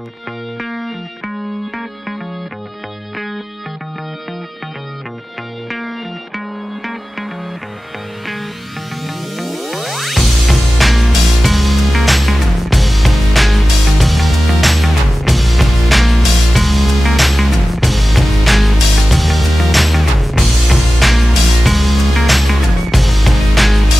What's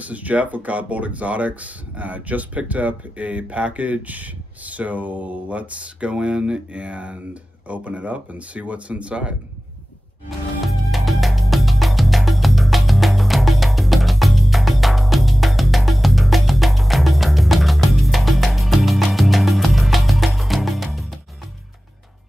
This is Jeff with Godbold Exotics. Uh, just picked up a package, so let's go in and open it up and see what's inside.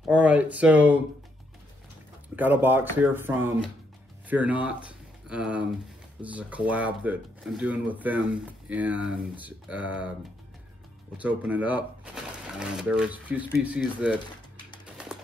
All right, so got a box here from Fear Not. Um, this is a collab that I'm doing with them and uh, let's open it up. Uh, there was a few species that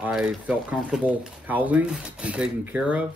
I felt comfortable housing and taking care of.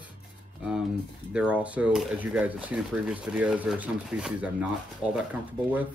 Um, there are also, as you guys have seen in previous videos, there are some species I'm not all that comfortable with.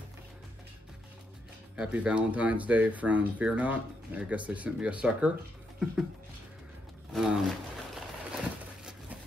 Happy Valentine's Day from Fear Not. I guess they sent me a sucker. um,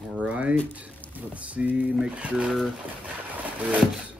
all right. Let's see, make sure there's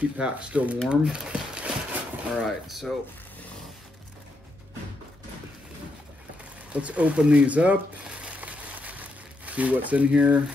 heat pack still warm. All right, so let's open these up, see what's in here.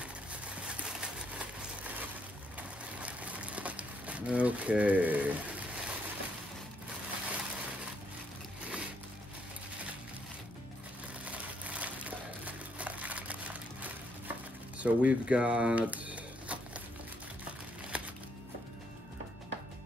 Okay. So we've got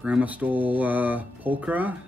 Grammostola uh, pulchra.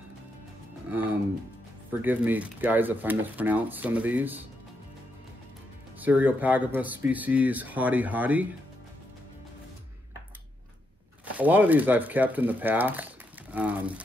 Um, forgive me, guys, if I mispronounce some of these. Cyriopagopus species Hati Hati. A lot of these I've kept in the past, um,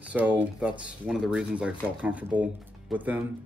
so that's one of the reasons I felt comfortable with them.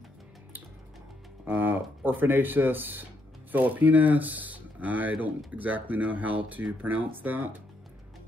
Uh, Orphnaecus philippinus, I don't exactly know how to pronounce that,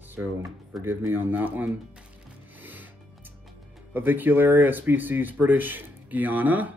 so forgive me on that one. Avicularia species British Guiana.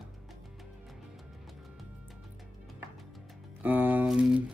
Um,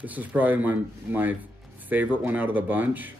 this is probably my, my favorite one out of the bunch.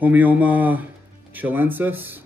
Homoeomma chilensis.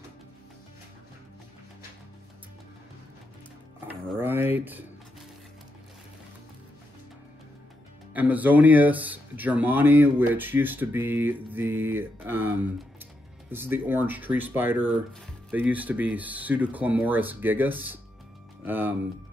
All right. Amazonius germani, which used to be the, um, this is the orange tree spider. They used to be Pseudoclamoris gigas. Um,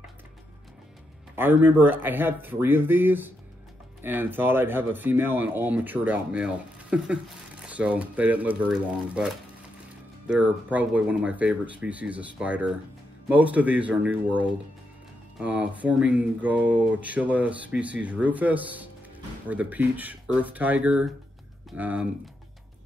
I remember I had three of these and thought I'd have a female and all matured out male. so they didn't live very long, but they're probably one of my favorite species of spider. Most of these are New World uh, Phormingochilus species rufus, or the peach earth tiger. Um,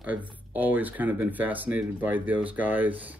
I've always kind of been fascinated by those guys.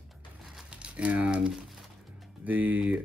And the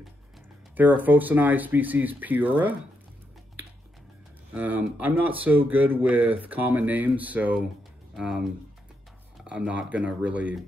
Theraphosinae species Piura. Um, I'm not so good with common names, so um, I'm not gonna really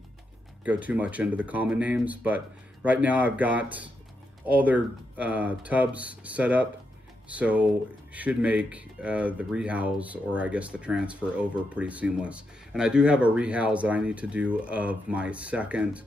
go too much into the common names, but right now I've got all their uh, tubs set up, so should make uh, the rehouse or I guess the transfer over pretty seamless. And I do have a rehouse that I need to do of my second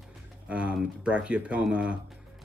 um, Brachypelma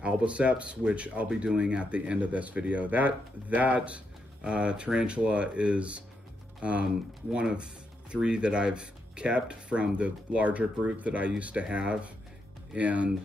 albiceps, which I'll be doing at the end of this video. That, that uh, tarantula is um, one of three that I've kept from the larger group that I used to have. And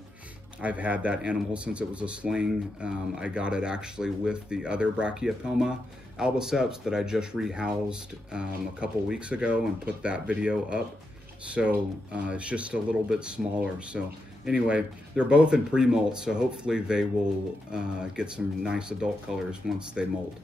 I've had that animal since it was a sling. Um, I got it actually with the other Brachypelma albiceps that I just rehoused um, a couple weeks ago and put that video up. So uh, it's just a little bit smaller. So anyway, they're both in pre-molt, so hopefully they will uh, get some nice adult colors once they molt.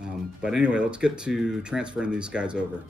Um, but anyway, let's get to transferring these guys over.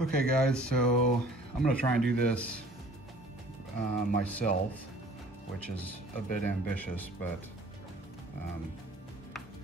Okay guys, so I'm gonna try and do this uh, myself, which is a bit ambitious, but um,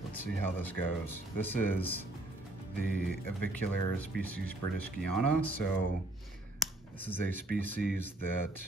let's see how this goes. This is the Avicularia species British Guiana, so this is a species that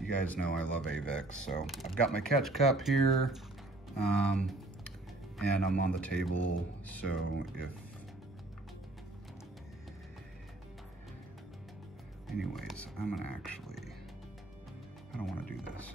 you guys know I love Avex. So I've got my catch cup here um, and I'm on the table. So if, anyways, I'm gonna actually, I don't wanna do this.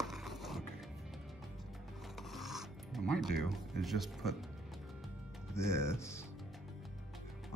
Okay. What I might do is just put this.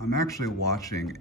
I'm actually watching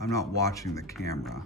I'm not watching the camera.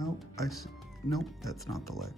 Oh, I see. Nope, that's not the leg.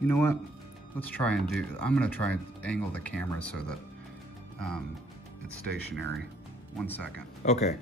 You know what? Let's try and do, I'm gonna try and angle the camera so that um, it's stationary. One second. Okay,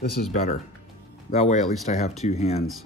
this is better. That way at least I have two hands.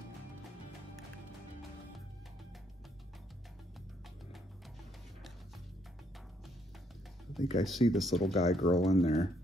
I think I see this little guy girl in there.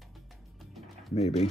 Maybe.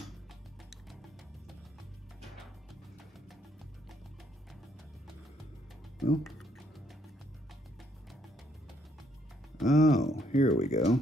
Go.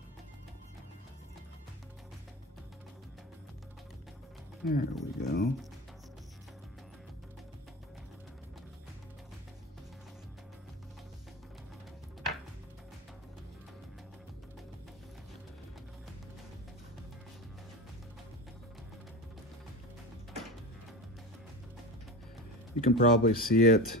Probably see it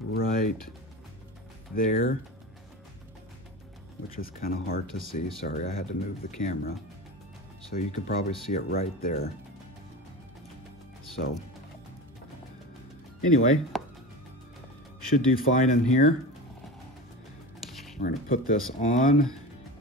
right there, which is kind of hard to see. Sorry, I had to move the camera. So you can probably see it right there. So anyway, should do fine in here. We're gonna put this on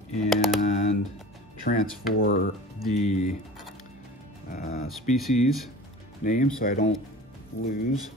and transfer the uh, species name so I don't lose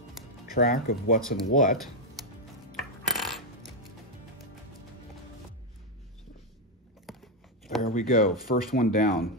track of what's in what. There we go, first one down.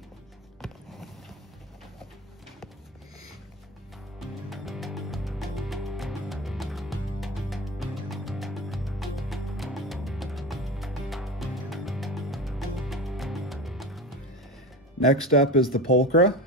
Next up is the pulchra.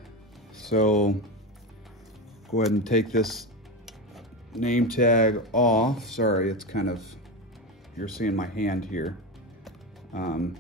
So go ahead and take this name tag off. Sorry, it's kind of, you're seeing my hand here. Um,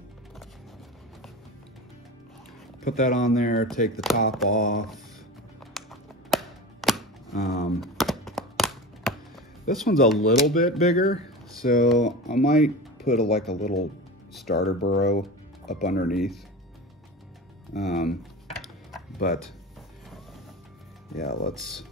put that on there, take the top off. Um, this one's a little bit bigger, so I might put a, like a little starter burrow up underneath. Um, but yeah, let's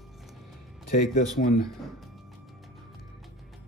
take this one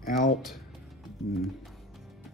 out. Hmm.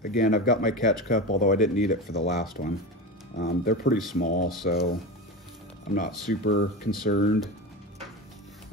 Again, I've got my catch cup, although I didn't need it for the last one. Um, they're pretty small, so I'm not super concerned.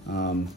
Um,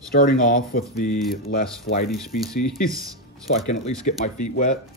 starting off with the less flighty species, so I can at least get my feet wet.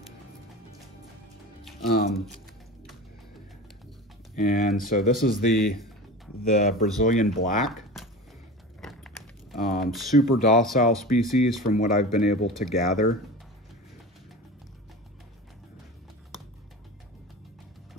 Um, and so this is the, the Brazilian black. Um, super docile species from what I've been able to gather.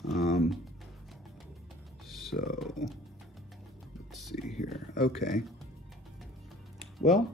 Um, so let's see here. Okay. Well,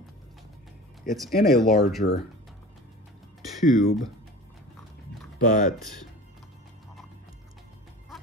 it's in a larger tube, but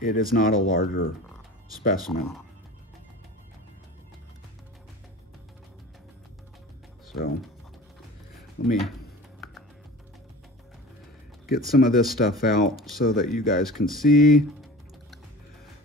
it is not a larger specimen. So let me get some of this stuff out so that you guys can see.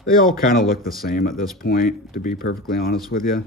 They all kind of look the same at this point, to be perfectly honest with you.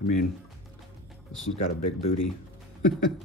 I mean, this one's got a big booty. you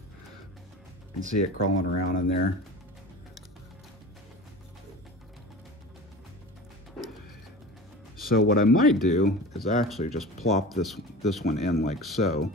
can see it crawling around in there. So what I might do is actually just plop this, this one in like so.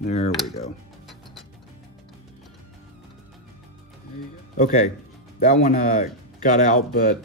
There we go. Okay, that one uh, got out, but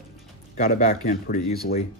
got it back in pretty easily.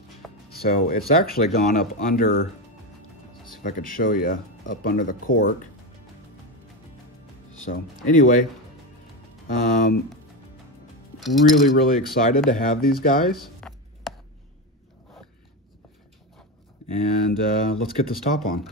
So it's actually gone up under, see if I could show you, up under the cork. So anyway, um, really, really excited to have these guys. And uh, let's get this top on.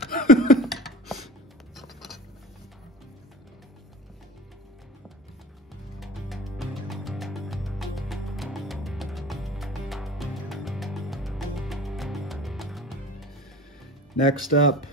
Next up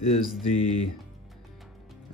is the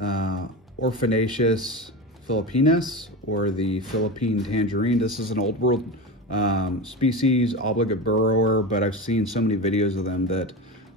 uh, Orphnaecus philippinus or the Philippine tangerine. This is an old world um, species, obligate burrower, but I've seen so many videos of them that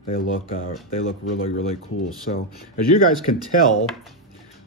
they look uh, they look really really cool. So as you guys can tell,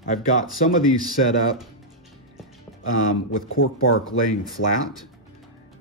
I've got some of these set up um, with cork bark laying flat,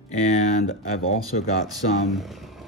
and I've also got some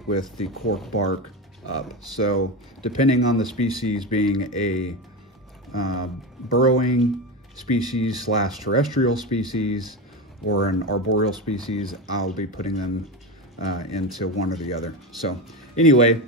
with the cork bark up. So depending on the species being a uh, burrowing species slash terrestrial species or an arboreal species, I'll be putting them uh, into one or the other. So anyway,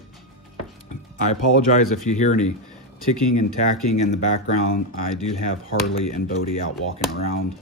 I apologize if you hear any ticking and tacking in the background. I do have Harley and Bodie out walking around.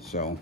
So,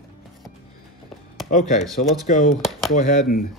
okay, so let's go, go ahead and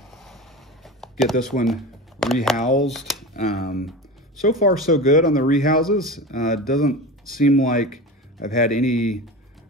get this one rehoused. Um, so far, so good on the rehouses. Uh, doesn't seem like I've had any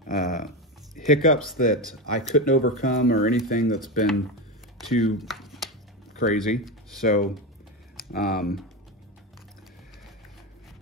uh, hiccups that I couldn't overcome or anything that's been too crazy. So um,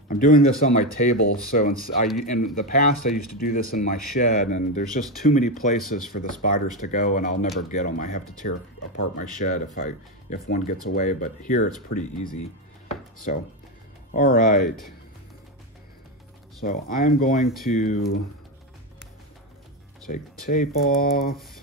I'm doing this on my table. So in, I, in the past, I used to do this in my shed and there's just too many places for the spiders to go and I'll never get them. I have to tear apart my shed if I if one gets away, but here it's pretty easy. So, all right. So I'm going to take tape off.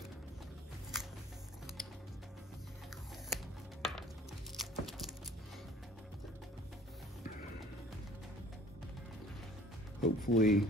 Hopefully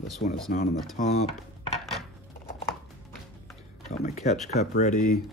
this one is not on the top. Got my catch cup ready.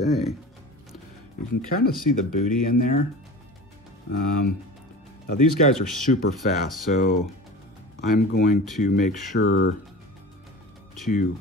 Okay. You can kind of see the booty in there. Um, now these guys are super fast, so I'm going to make sure to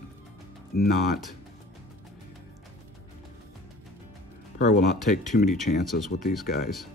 not, probably will not take too many chances with these guys.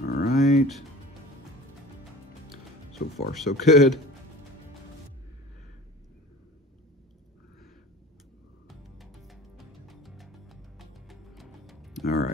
All right. So far, so good.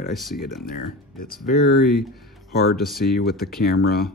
Right, I see it in there. It's very hard to see with the camera.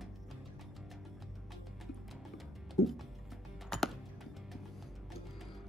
Ooh.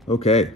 Okay.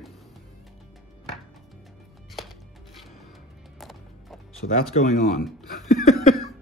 So that's going on.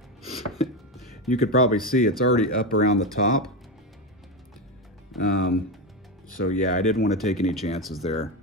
you could probably see it's already up around the top. Um, so yeah, I didn't want to take any chances there.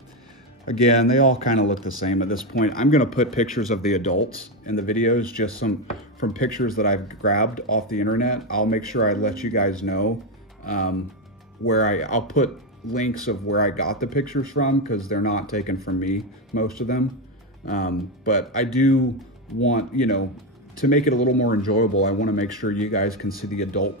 Again, they all kind of look the same at this point. I'm gonna put pictures of the adults in the videos, just some from pictures that I've grabbed off the internet. I'll make sure I let you guys know um, where I, I'll put links of where I got the pictures from because they're not taken from me, most of them. Um, but I do want, you know, to make it a little more enjoyable, I want to make sure you guys can see the adult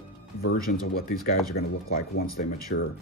versions of what these guys are going to look like once they mature.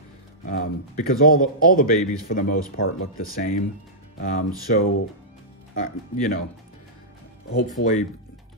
Um, because all the all the babies for the most part look the same. Um, so, uh, you know, hopefully,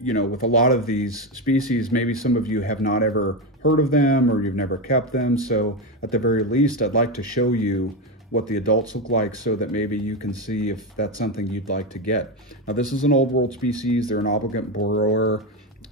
you know, with a lot of these species, maybe some of you have not ever heard of them or you've never kept them. So at the very least, I'd like to show you what the adults look like so that maybe you can see if that's something you'd like to get. Now this is an old world species. They're an obligate burrower.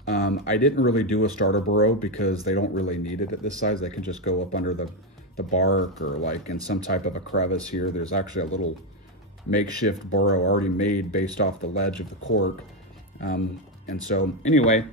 Um, I didn't really do a starter burrow because they don't really need it at this size. They can just go up under the, the bark or like in some type of a crevice here. There's actually a little makeshift burrow already made based off the ledge of the cork. Um, and so anyway,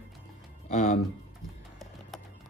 um,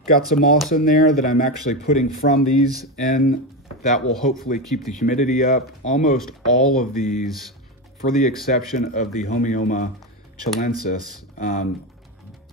got some moss in there that I'm actually putting from these and that will hopefully keep the humidity up. Almost all of these, for the exception of the Homoeomma chilensis, um,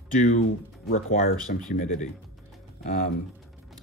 do require some humidity. Um,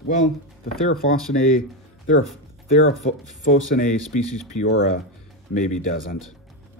well, the Theraphosinae, Theraphosinae species Piura maybe doesn't.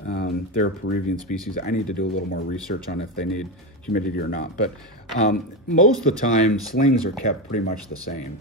Um, they're Peruvian species. I need to do a little more research on if they need humidity or not. But um, most of the time, slings are kept pretty much the same.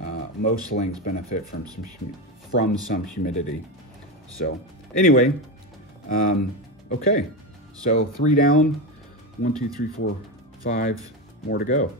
Uh, most slings benefit from some from some humidity. So anyway, um, okay. So three down, one, two, three, four, five more to go.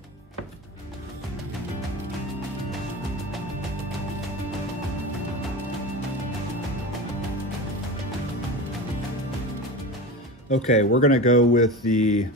Okay, we're gonna go with the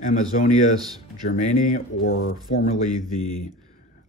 Amazonius germani, or formerly the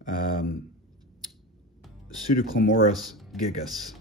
um, gigas.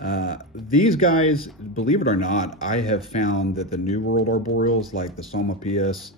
Uh, these guys, believe it or not, I have found that the New World arboreals like the Psalmopoeus,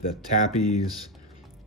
the Tapes,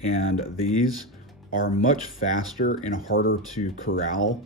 and these are much faster and harder to corral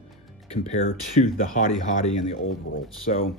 compared to the Hati Hati in the Old World. So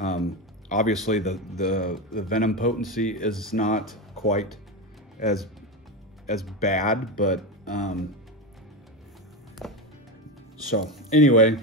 um, obviously the, the, the venom potency is not quite as as bad, but um, so anyway,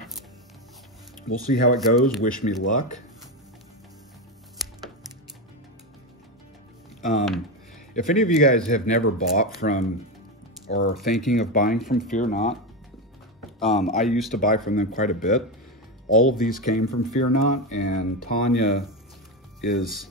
we'll see how it goes. Wish me luck. Um, if any of you guys have never bought from or are thinking of buying from Fear Not, um, I used to buy from them quite a bit. All of these came from Fear Not, and Tanya is,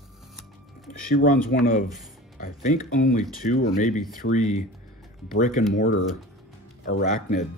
she runs one of, I think only two or maybe three brick and mortar arachnid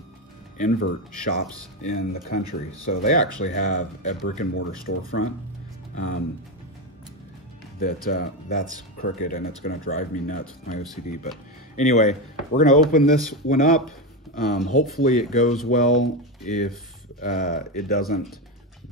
invert shops in the country. So they actually have a brick and mortar storefront. Um, that uh, that's crooked and it's going to drive me nuts with my OCD. But anyway, we're going to open this one up. Um, hopefully it goes well. If uh, it doesn't,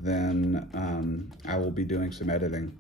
then um, I will be doing some editing.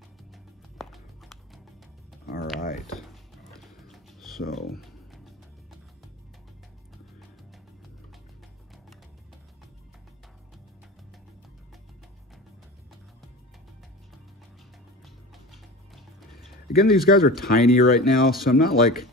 All right. So Again, these guys are tiny right now, so I'm not like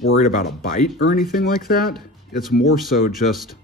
worried about a bite or anything like that. It's more so just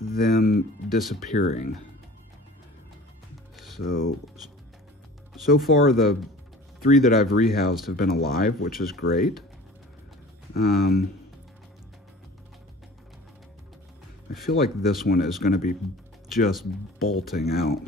them disappearing. So, so far the three that I've rehoused have been alive, which is great. Um, I feel like this one is going to be just bolting out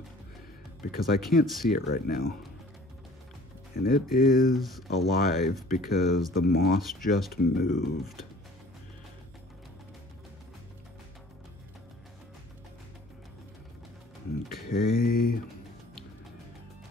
because I can't see it right now and it is alive because the moss just moved. Okay.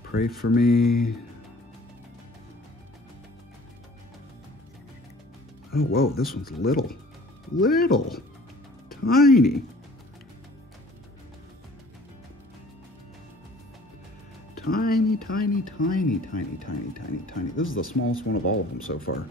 Pray for me. Oh, whoa, this one's little. Little. Tiny. Tiny, tiny, tiny, tiny, tiny, tiny, tiny. This is the smallest one of all of them so far.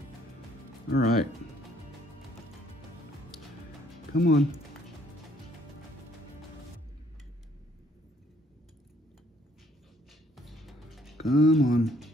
All right. Come on. Come on.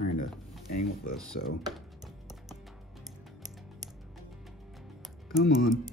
Trying to angle this so Come on.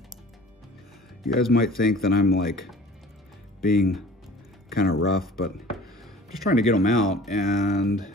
You guys might think that I'm like being kind of rough, but I'm just trying to get them out and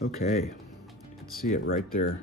Okay, see it right there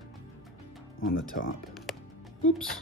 on the top. Oops.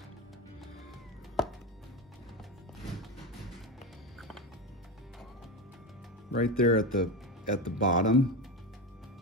Right there at the at the bottom,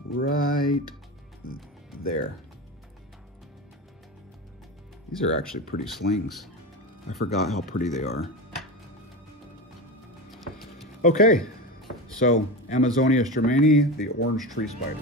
right there. These are actually pretty slings. I forgot how pretty they are. Okay, so Amazonia sturmani, the orange tree spider.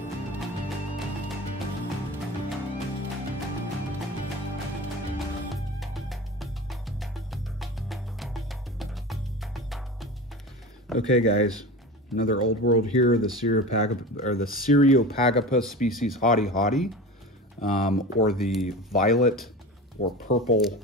Okay, guys, another old world here, the Cyriopagopus, or the species Hati Hati, um, or the violet or purple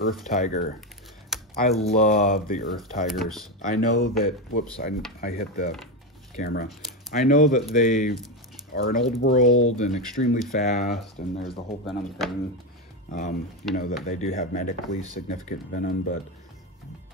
earth tiger. I love the earth tigers. I know that, whoops, I, I hit the camera. I know that they are an old world and extremely fast, and there's the whole venom thing, um, you know, that they do have medically significant venom, but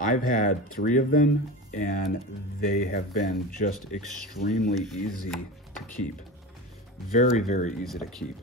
I've had three of them and they have been just extremely easy to keep. Very, very easy to keep.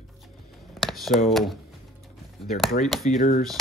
So they're great feeders.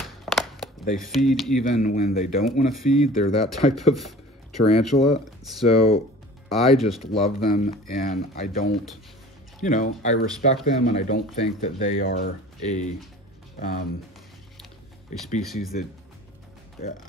They feed even when they don't want to feed. They're that type of tarantula. So I just love them and I don't, you know, I respect them and I don't think that they are a, um, a species that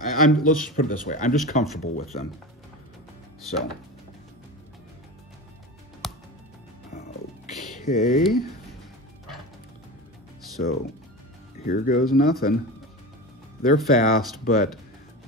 I, am let's just put it this way. I'm just comfortable with them. So, okay. So here goes nothing. They're fast, but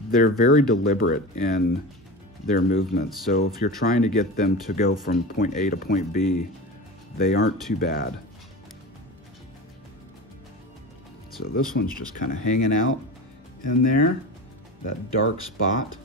they're very deliberate in their movements. So if you're trying to get them to go from point A to point B, they aren't too bad. So this one's just kind of hanging out in there. That dark spot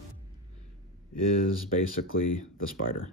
is basically the spider.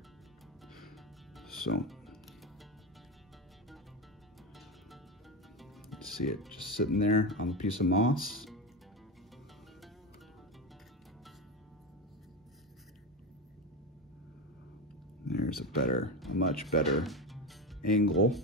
So, see it just sitting there on the piece of moss. There's a better, a much better angle.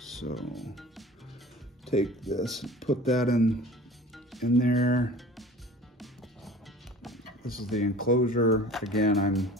So take this and put that in in there. This is the enclosure. Again, I'm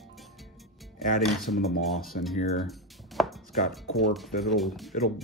adding some of the moss in here. It's got cork that it'll, it'll,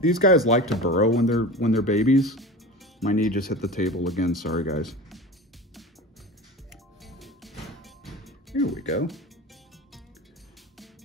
these guys like to burrow when they're, when they're babies. My knee just hit the table again, sorry guys. Here we go.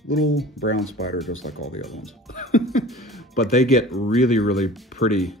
Little brown spider, just like all the other ones. but they get really, really pretty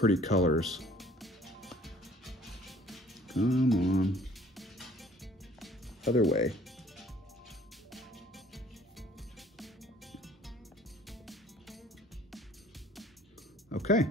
pretty colors. Come on. Other way. Okay.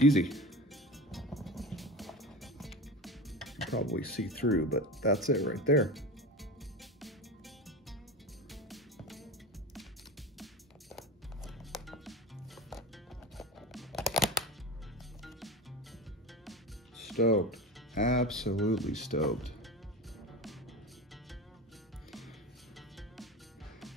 Easy. probably see through, but that's it right there. Stoked. Absolutely stoked.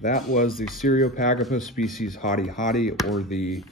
That was the Cyriopagopus species Hati Hati or the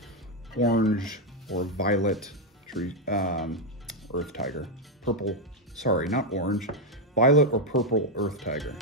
orange or violet tree, um, earth tiger. Purple, sorry, not orange, violet or purple earth tiger.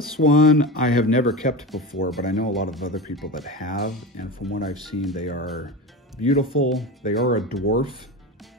This one I have never kept before, but I know a lot of other people that have, and from what I've seen, they are beautiful. They are a dwarf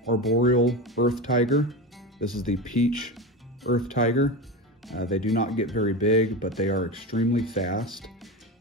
arboreal earth tiger. This is the peach earth tiger. Uh, they do not get very big, but they are extremely fast,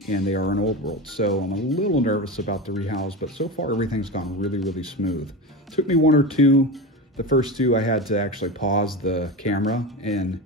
and they are an old world. So I'm a little nervous about the rehouse, but so far everything's gone really, really smooth. Took me one or two The first two I had to actually pause the camera and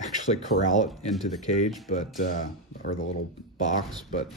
actually corral it into the cage, but uh, or the little box, but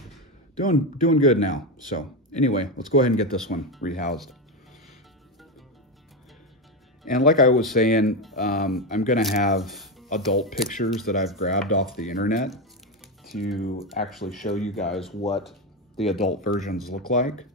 doing doing good now. So anyway, let's go ahead and get this one rehoused. And like I was saying, um, I'm gonna have adult pictures that I've grabbed off the internet to actually show you guys what the adult versions look like.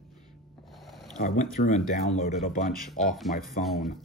I went through and downloaded a bunch off my phone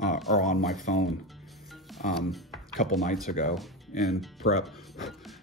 uh, or on my phone um, couple nights ago in prep.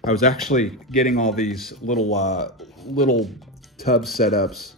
I was actually getting all these little uh, little tub setups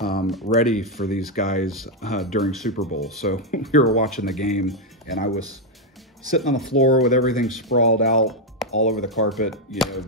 um, ready for these guys uh, during Super Bowl. So we were watching the game and I was sitting on the floor with everything sprawled out all over the carpet, you know,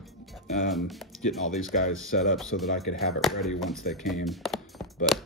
um, getting all these guys set up so that I could have it ready once they came. But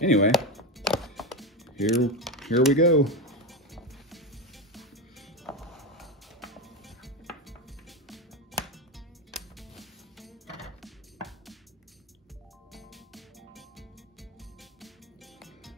anyway, here, here we go.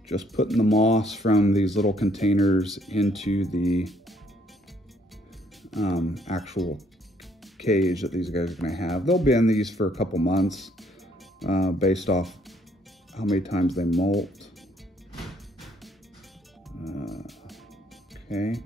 Just putting the moss from these little containers into the um, actual cage that these guys are going to have. They'll be in these for a couple months uh, based off how many times they molt. Uh, okay,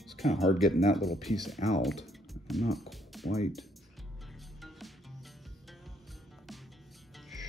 it's kind of hard getting that little piece out. I'm not quite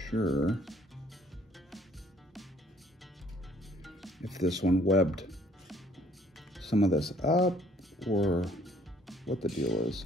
sure. This one webbed some of this up or what the deal is.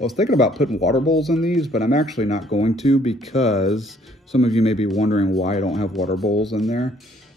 I was thinking about putting water bowls in these, but I'm actually not going to because some of you may be wondering why I don't have water bowls in there.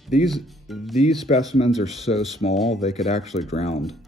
These these specimens are so small they could actually drown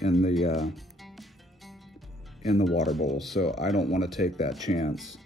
in the uh, in the water bowl, so I don't want to take that chance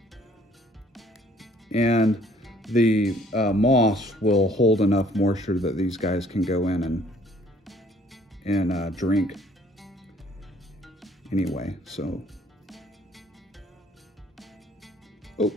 and the uh, moss will hold enough moisture that these guys can go in and and uh, drink. Anyway so. Oh.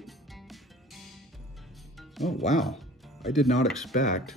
Oh wow. I did not expect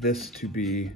this to be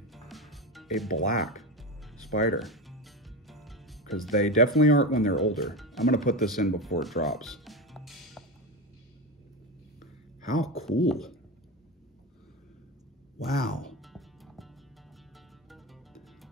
a black spider because they definitely aren't when they're older. I'm gonna put this in before it drops how cool. Wow.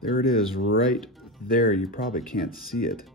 There it is right there. You probably can't see it,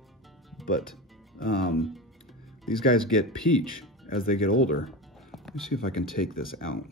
but um, these guys get peach as they get older. Let me see if I can take this out.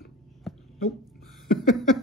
Nope.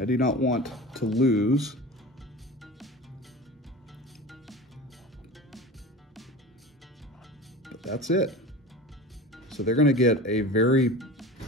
I do not want to lose But that's it. So they're gonna get a very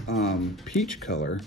um, peach color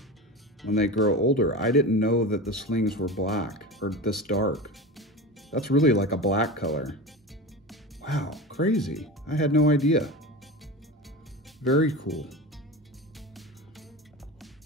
when they grow older. I didn't know that the slings were black or this dark. That's really like a black color. Wow, crazy. I had no idea. Very cool.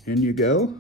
In you go.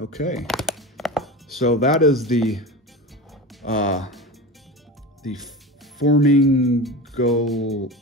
Okay. So that is the uh, the Formingo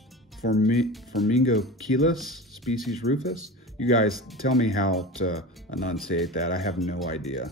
Phormingochilus, species rufus. You guys tell me how to enunciate that. I have no idea.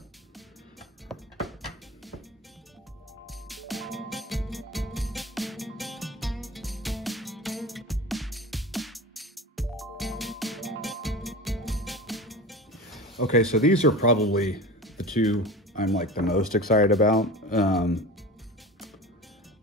Okay, so these are probably the two I'm like the most excited about. Um,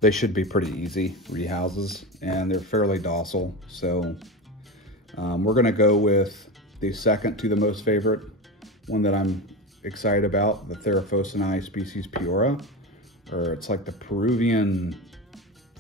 they should be pretty easy rehouses and they're fairly docile. So um, we're gonna go with the second to the most favorite, one that I'm excited about, the Theraphosinae species Piura, or it's like the Peruvian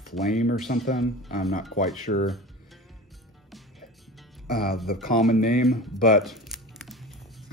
flame or something. I'm not quite sure uh, the common name, but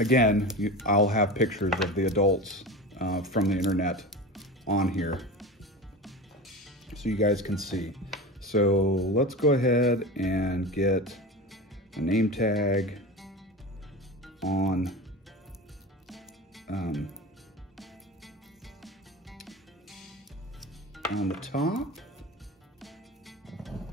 again, you, I'll have pictures of the adults uh, from the internet on here so you guys can see. So let's go ahead and get a name tag on um, on the top.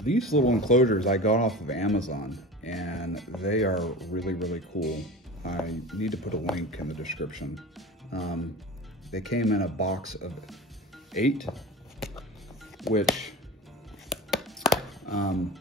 These little enclosures I got off of Amazon and they are really, really cool. I need to put a link in the description. Um, they came in a box of eight, which, um,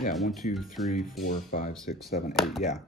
yeah, one, two, three, four, five, six, seven, eight, yeah.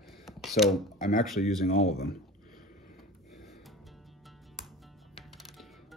So I'm actually using all of them.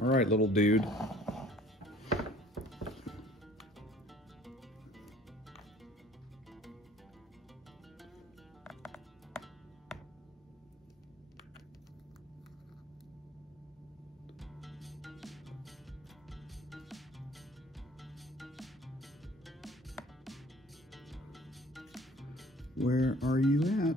All right, little dude.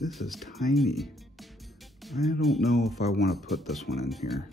This is tiny. I don't know if I want to put this one in here.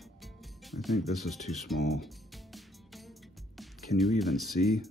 I think this is too small. Can you even see?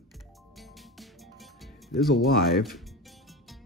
It is alive,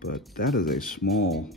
but that is a small,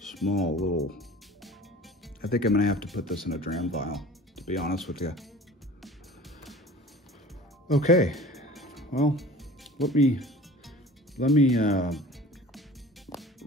small little, I think I'm gonna have to put this in a dram vial, to be honest with you. Okay, well, let me, let me uh,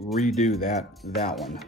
redo that, that one.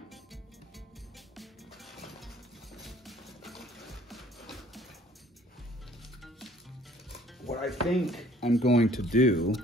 What I think I'm going to do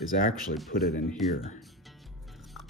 is actually put it in here.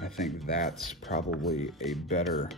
I think that's probably a better,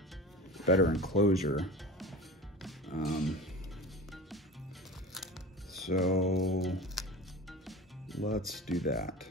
better enclosure. Um, so let's do that.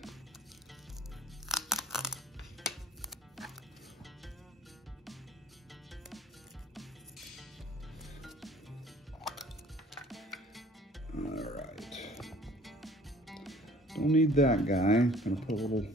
Don't need that guy. Gonna put a little,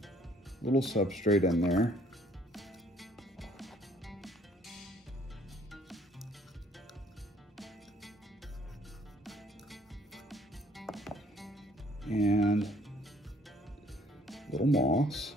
little substrate in there. And a little moss.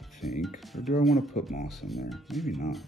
I think. Or do I want to put moss in there? Maybe not.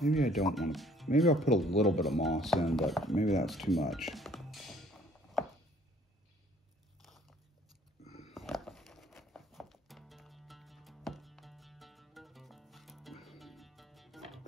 Maybe I don't want to, maybe I'll put a little bit of moss in, but maybe that's too much.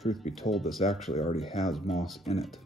Truth be told, this actually already has moss in it.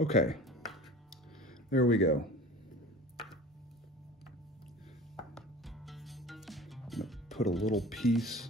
Okay, there we go. put a little piece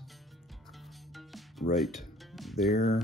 right there.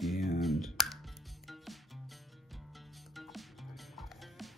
And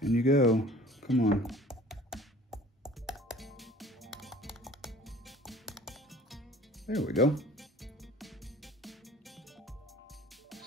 and you go. Come on. There we go.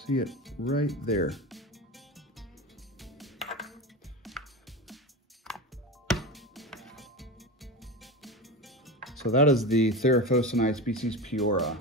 See it right there So that is the Theraphosinae species Piura.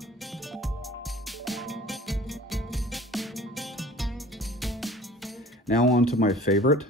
Now on to my favorite,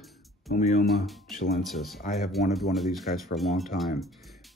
Homoeomma chilensis. I have wanted one of these guys for a long time.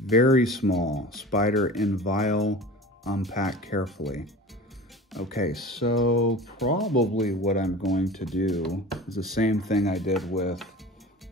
Very small, spider in vial, unpack carefully. Okay, so probably what I'm going to do is the same thing I did with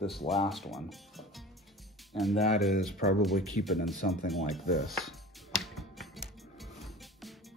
this last one and that is probably keep it in something like this.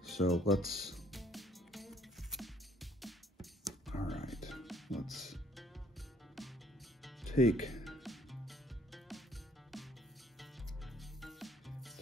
So let's, all right, let's take,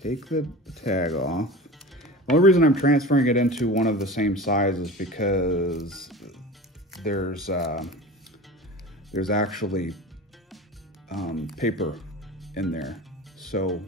take the tag off. The only reason I'm transferring it into one of the same size is because there's, uh, there's actually um, paper in there. So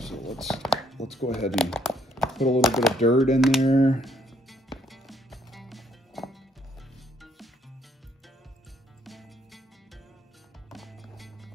so let's let's go ahead and put a little bit of dirt in there.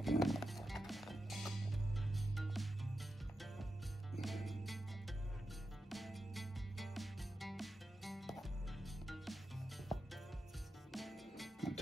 And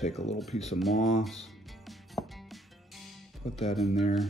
take a little piece of moss, put that in there.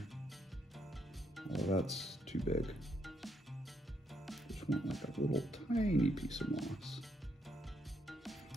Oh, that's too big. Just want like a little tiny piece of moss.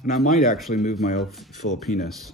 And I might actually move my Philippinus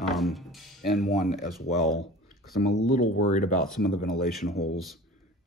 um, in one as well, because I'm a little worried about some of the ventilation holes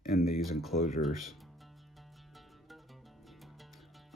in these enclosures.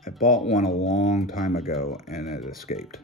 I bought one a long time ago and it escaped.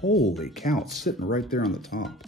Holy cow, it's sitting right there on the top.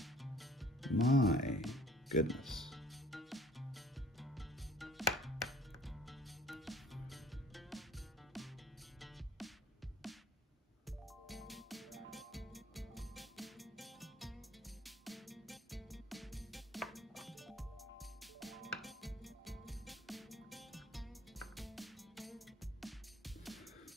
My goodness.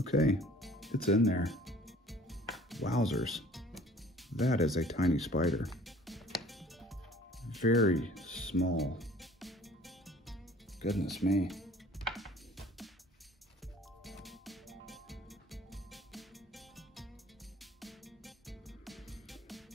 Okay, it's in there. Wowzers. That is a tiny spider. Very small. Goodness me.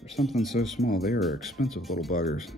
For something so small, they are expensive little buggers.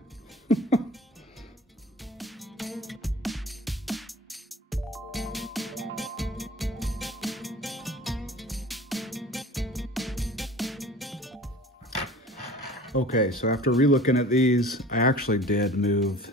Okay, so after relooking at these, I actually did move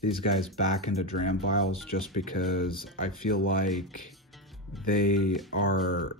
these guys back into dram vials just because I feel like they are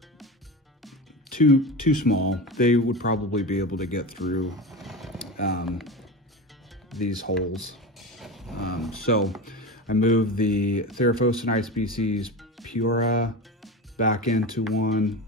too too small. They would probably be able to get through um, these holes. Um, so I moved the Theraphosinae species Piura back into one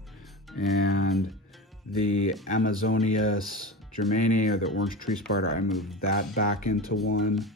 and the Amazonius Germani or the orange tree spider, I moved that back into one.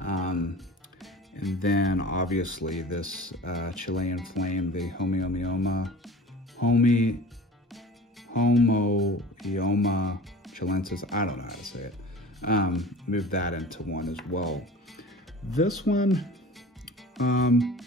Um, and then obviously this uh, Chilean flame, the Homoeomma, Homi, Homoeomma chilensis, I don't know how to say it. Um, that into one as well. This one um,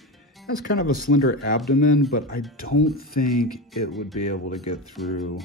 has kind of a slender abdomen, but I don't think it would be able to get through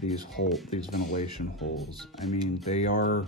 these hole these ventilation holes. I mean, they are,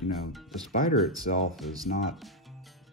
you know, the spider itself is not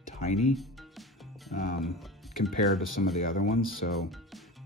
tiny um, compared to some of the other ones, so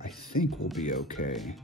I think we'll be okay.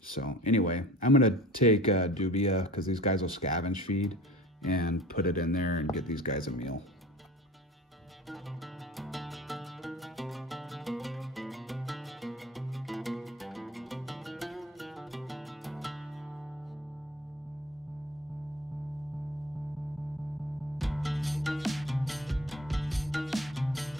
So anyway, I'm gonna take uh, Dubia because these guys will scavenge feed and put it in there and get these guys a meal.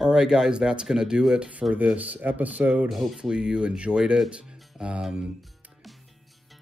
All right, guys, that's going to do it for this episode. Hopefully you enjoyed it. Um,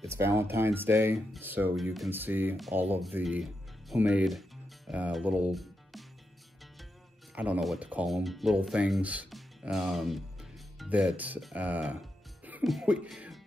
it's Valentine's Day, so you can see all of the homemade uh, little, I don't know what to call them, little things um, that uh, we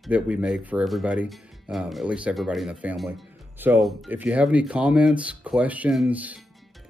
that we make for everybody, um, at least everybody in the family. So if you have any comments, questions,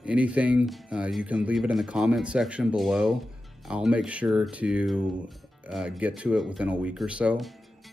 anything, uh, you can leave it in the comment section below. I'll make sure to uh, get to it within a week or so.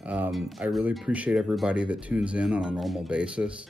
Um, I really appreciate everybody that tunes in on a normal basis.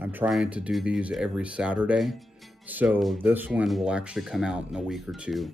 I'm trying to do these every Saturday, so this one will actually come out in a week or two.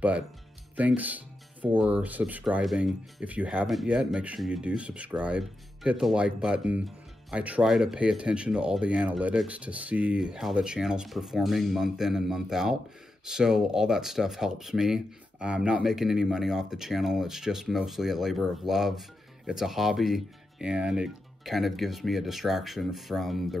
But thanks for subscribing. If you haven't yet, make sure you do subscribe. Hit the like button. I try to pay attention to all the analytics to see how the channel's performing month in and month out. So all that stuff helps me. I'm not making any money off the channel. It's just mostly a labor of love. It's a hobby and it kind of gives me a distraction from the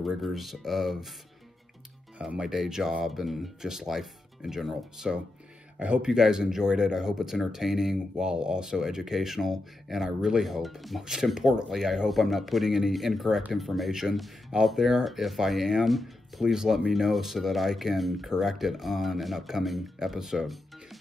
rigors of uh, my day job and just life in general. So I hope you guys enjoyed it. I hope it's entertaining while also educational. And I really hope, most importantly, I hope I'm not putting any incorrect information out there. If I am, please let me know so that I can correct it on an upcoming episode.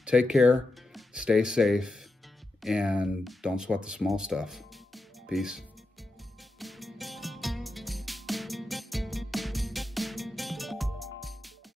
Take care, stay safe, and don't sweat the small stuff. Peace.